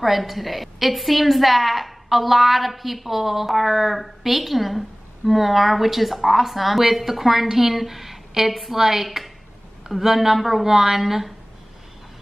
bread today. It seems that a lot of people are baking more, which is awesome. With the quarantine, it's like the number one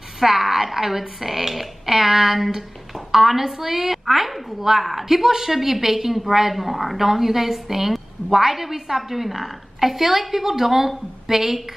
fad, I would say. And honestly, I'm glad. People should be baking bread more, don't you guys think? Why did we stop doing that? I feel like people don't bake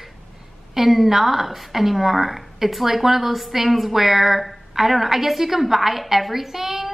enough anymore. It's like one of those things where, I don't know, I guess you can buy everything.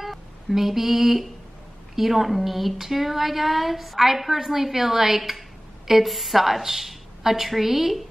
Maybe you don't need to, I guess. I personally feel like it's such a treat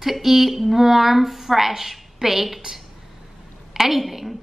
to eat warm, fresh, baked anything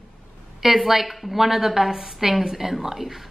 is like one of the best things in life.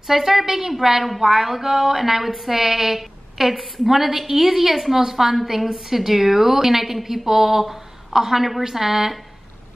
So I started baking bread a while ago and I would say it's one of the easiest, most fun things to do. And I think people 100%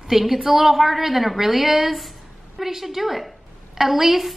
think it's a little harder than it really is. Everybody should do it. At least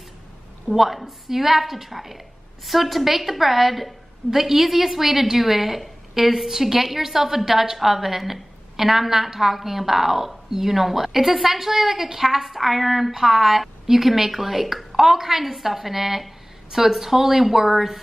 once. You have to try it. So to bake the bread, the easiest way to do it is to get yourself a Dutch oven and I'm not talking about you know what. It's essentially like a cast iron pot. You can make like all kinds of stuff in it. So it's totally worth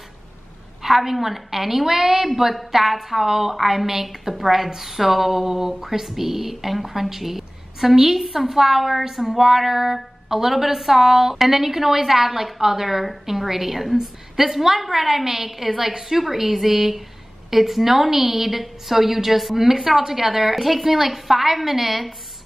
having one anyway, but that's how I make the bread so crispy and crunchy. Some yeast, some flour, some water, a little bit of salt, and then you can always add like other ingredients. This one bread I make is like super easy. It's no knead, so you just mix it all together. It takes me like five minutes,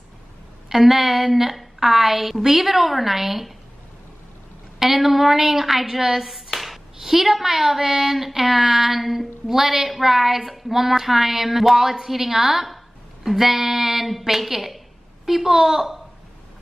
and then I leave it overnight, and in the morning I just heat up my oven and let it rise one more time while it's heating up, then bake it. People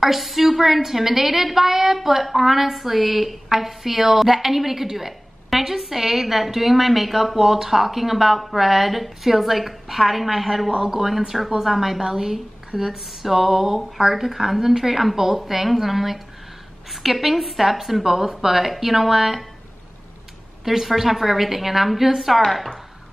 are super intimidated by it, but honestly, I feel that anybody could do it. Can I just say that doing my makeup while talking about bread feels like patting my head while going in circles on my belly because it's so hard to concentrate on both things and I'm like skipping steps in both, but you know what? There's first time for everything and I'm gonna start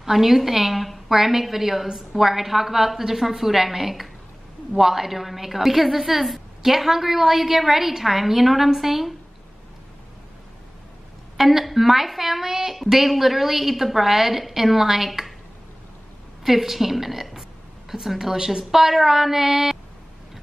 a new thing where I make videos where I talk about the different food I make while I do my makeup because this is Get hungry while you get ready time, you know what I'm saying? And my family, they literally eat the bread in like 15 minutes. Put some delicious butter on it.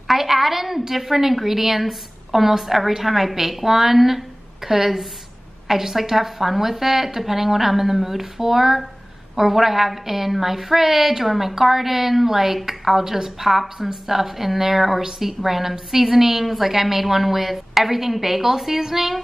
I add in different ingredients almost every time I bake one because I just like to have fun with it depending what I'm in the mood for or what I have in my fridge or my garden. Like I'll just pop some stuff in there or see random seasonings. Like I made one with everything bagel seasoning.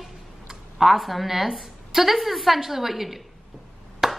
Awesomeness. So this is essentially what you do.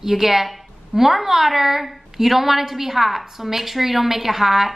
You get warm water. You don't want it to be hot, so make sure you don't make it hot.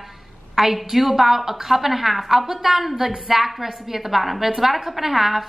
I do about a cup and a half. I'll put down the exact recipe at the bottom, but it's about a cup and a half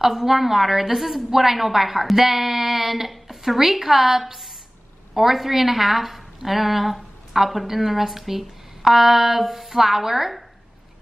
of warm water. This is what I know by heart. Then three cups or three and a half, I don't know, I'll put it in the recipe, of flour.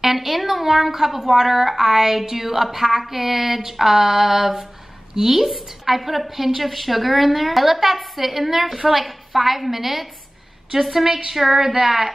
And in the warm cup of water, I do a package of yeast. I put a pinch of sugar in there. I let that sit in there for like five minutes just to make sure that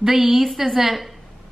the yeast isn't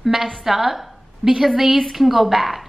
messed up because the yeast can go bad.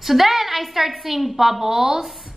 So then I start seeing bubbles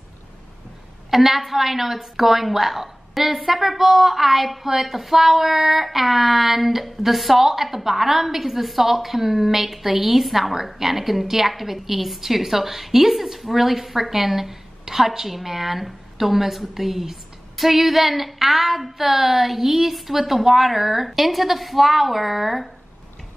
and that's how I know it's going well. In a separate bowl, I put the flour and the salt at the bottom because the salt can make the yeast not work again. It can deactivate the yeast too. So yeast is really freaking touchy, man. Don't mess with the yeast. So you then add the yeast with the water into the flour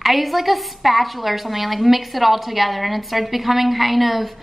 I use like a spatula or something and like mix it all together and it starts becoming kind of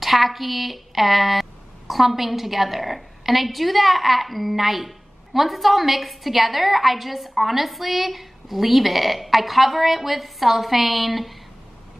tacky and clumping together. And I do that at night. Once it's all mixed together, I just honestly leave it. I cover it with cellophane.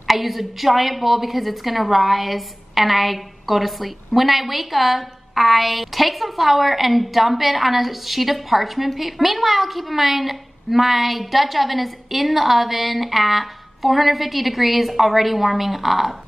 I use a giant bowl because it's gonna rise and I go to sleep. When I wake up, I take some flour and dump it on a sheet of parchment paper. Meanwhile, keep in mind, my Dutch oven is in the oven at 450 degrees, already warming up.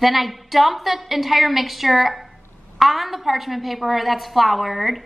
Then I dump the entire mixture on the parchment paper that's floured.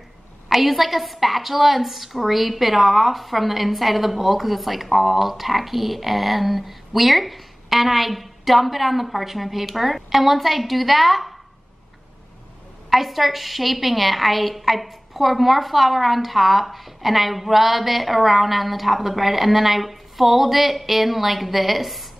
I use like a spatula and scrape it off from the inside of the bowl because it's like all tacky and weird. and I dump it on the parchment paper. And once I do that, I start shaping it. I, I pour more flour on top and I rub it around on the top of the bread and then I fold it in like this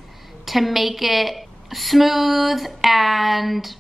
to make it smooth and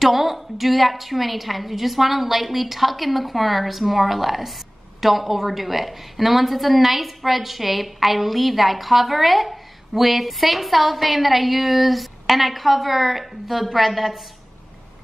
don't do that too many times. You just wanna lightly tuck in the corners more or less. Don't overdo it. And then once it's a nice bread shape, I leave that, I cover it with same cellophane that I use and I cover the bread that's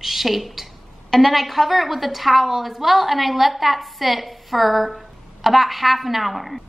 shaped. And then I cover it with a towel as well and I let that sit for about half an hour.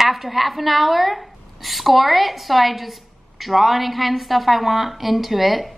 After half an hour, score it so I just draw any kind of stuff I want into it.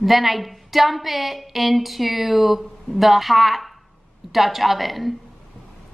Then I dump it into the hot Dutch oven.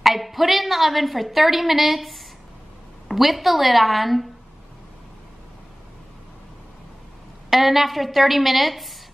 I put it in the oven for 30 minutes with the lid on. And then after 30 minutes,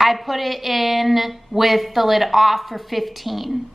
I put it in with the lid off for 15.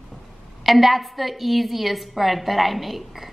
And that's the easiest bread that I make.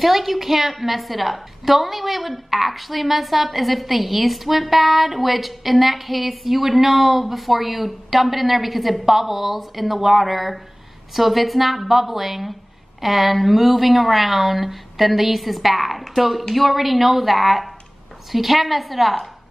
Feel like you can't mess it up. The only way it would actually mess up is if the yeast went bad, which in that case, you would know before you dump it in there because it bubbles in the water. So if it's not bubbling and moving around, then the yeast is bad. So you already know that, so you can't mess it up.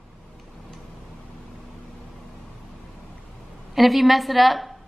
And if you mess it up,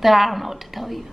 then I don't know what to tell you.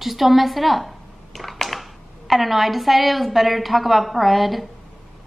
Just don't mess it up. I don't know, I decided it was better to talk about bread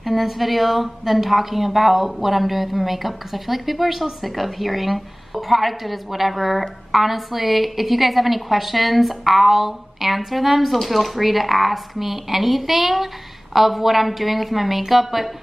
in this video than talking about what I'm doing with my makeup because I feel like people are so sick of hearing what product it is, whatever. Honestly, if you guys have any questions, I'll answer them. So feel free to ask me anything of what I'm doing with my makeup. But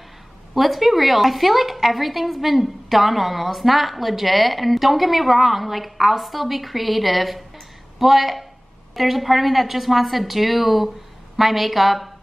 let's be real. I feel like everything's been done almost, not legit. And don't get me wrong, like I'll still be creative, but there's a part of me that just wants to do my makeup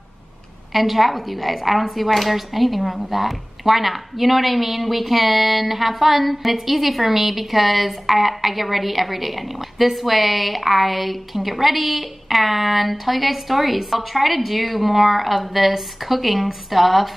and chat with you guys. I don't see why there's anything wrong with that. Why not? You know what I mean? We can have fun. And it's easy for me because I, I get ready every day anyway. This way I can get ready and tell you guys stories. I'll try to do more of this cooking stuff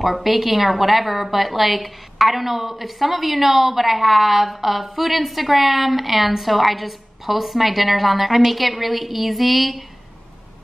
or baking or whatever, but like, I don't know if some of you know, but I have a food Instagram and so I just post my dinners on there. I make it really easy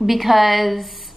because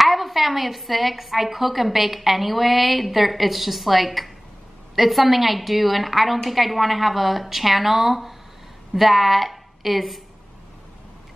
I have a family of six. I cook and bake anyway. There, it's just like, it's something I do and I don't think I'd want to have a channel that is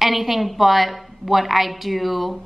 anything but what I do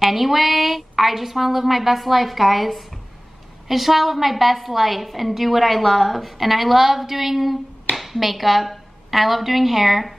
anyway. I just want to live my best life, guys. I just want to live my best life and do what I love. And I love doing makeup. I love doing hair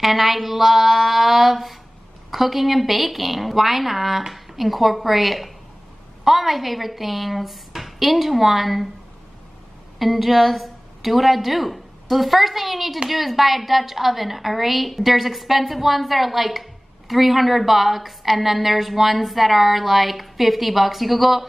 and I love cooking and baking. Why not incorporate all my favorite things into one and just do what I do. So the first thing you need to do is buy a Dutch oven, all right? There's expensive ones that are like 300 bucks and then there's ones that are like 50 bucks. You could go,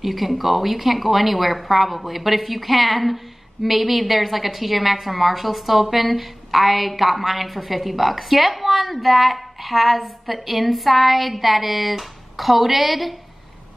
you can go, you can't go anywhere probably, but if you can, maybe there's like a TJ Maxx or Marshall still open. I got mine for 50 bucks. Get one that has the inside that is coated.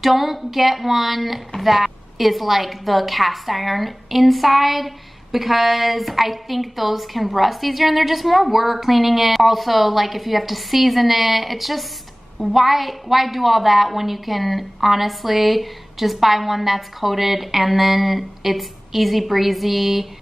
Don't get one that is like the cast iron inside because I think those can rust easier and they're just more work cleaning it. Also, like if you have to season it, it's just, why, why do all that when you can honestly just buy one that's coated and then it's easy breezy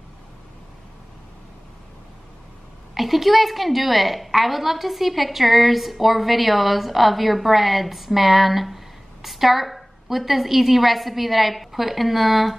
I think you guys can do it. I would love to see pictures or videos of your breads, man. Start with this easy recipe that I put in the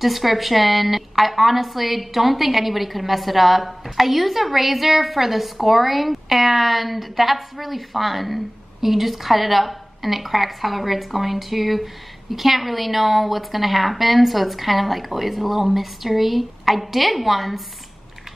description. I honestly don't think anybody could mess it up. I use a razor for the scoring and that's really fun. You can just cut it up and it cracks however it's going to. You can't really know what's gonna happen, so it's kind of like always a little mystery. I did once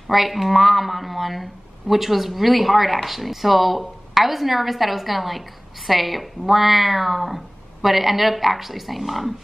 write mom on one, which was really hard actually. So I was nervous that it was gonna like say, wow, but it ended up actually saying mom.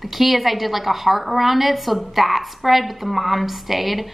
The key is I did like a heart around it, so that spread, but the mom stayed.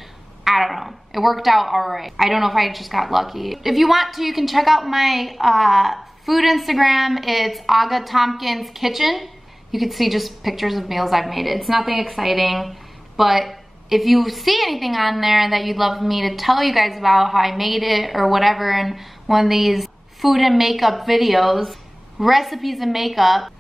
I don't know. It worked out all right. I don't know if I just got lucky. If you want to, you can check out my uh, food Instagram. It's Aga Tompkins Kitchen. You can see just pictures of meals I've made. It's nothing exciting, but if you see anything on there that you'd love me to tell you guys about how I made it or whatever in one of these food and makeup videos, recipes and makeup,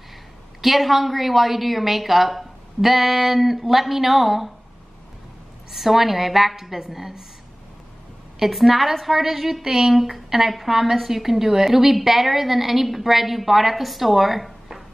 get hungry while you do your makeup, then let me know so anyway, back to business. It's not as hard as you think, and I promise you can do it. It'll be better than any bread you bought at the store,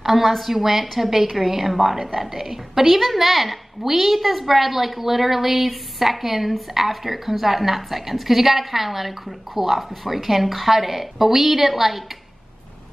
unless you went to a bakery and bought it that day. But even then, we eat this bread like literally seconds after it comes out, not seconds, because you gotta kind of let it cool off before you can cut it. But we eat it like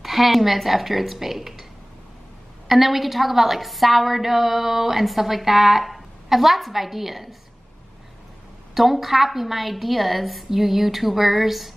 10 minutes after it's baked. And then we could talk about like sourdough and stuff like that. I have lots of ideas. Don't copy my ideas, you YouTubers.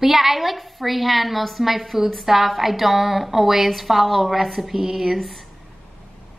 But yeah, I like freehand most of my food stuff. I don't always follow recipes.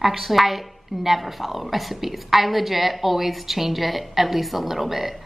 Actually, I never follow recipes. I legit always change it at least a little bit.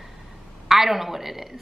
I don't know what it is.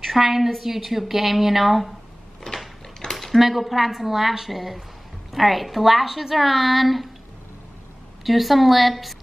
Trying this YouTube game, you know? I'm gonna go put on some lashes. All right, the lashes are on. Do some lips.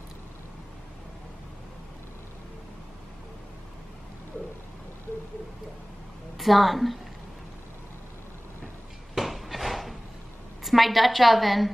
Done. It's my Dutch oven.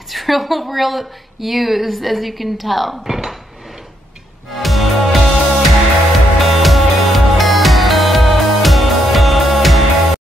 It's real, real used, as you can tell.